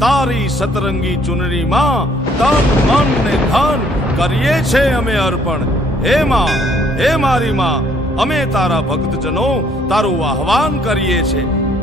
તારી સતરંગી ચુનરીમાં તન, મન ને ધન કરીએ છે અમે અર્પણ. હે માં, હે મારી માં, અમે તારા ભક્તજનો તારું આહવાન કરીએ છે.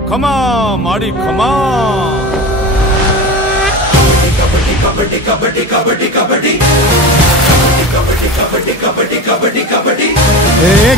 ખમા, માડી, ખમા. કબડ્ડી કબડ્ડી કબડ્ડી કબડ્ડી કબડ્ડી કબડ્ડી કબડ્ડી કબડ્ડી કબડ્ડી કબડ્ડી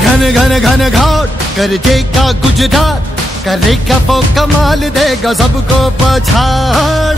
ઘન ઘન ઘન ઘાટ કરજે કા ગુજરાત. करेगा वो कमाल देगा सबको पछाड़।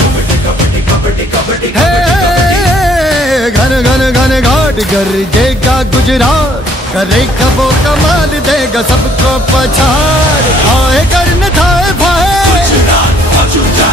घन घन घन घाट कर देगा गुजरात। करेगा वो कमाल देगा सबको पछाड़। आए करन थाए भाए,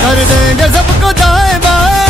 कर देंगे सबको दाए बाए।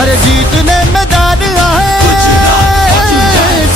अरे जीतने में दाद आए,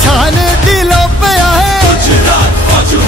छान दिलों पे आए।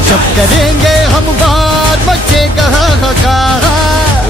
जब करेंगे हम बात मचेगा हाहाकार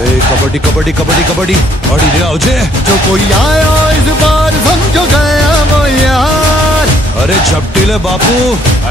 એ કબડ્ડી કબડ્ડી કબડ્ડી કબડ્ડી અડી રે આવજે जो कोई आया इस बार समझो गया वो यार અરે ઝપટી લે બાપુ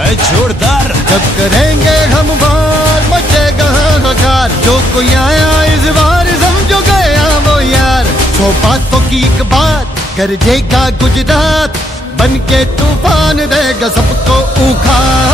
એ જોરદાર जब करेंगे हम बात मचेगा हाहाकार जो कोई आया इस बार समझो गया वो यार सौ बातों की एक बात कर देगा गुजरात बन के तूफान देगा सबको उखाड़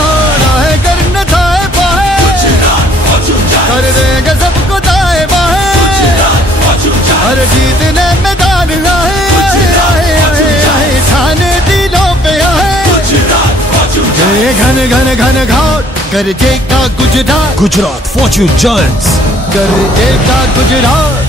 घन घन घन घाट गरजेगा गुजरात। गुजरात फॉर्च्यून जॉइंट्स गरजेगा गुजरात।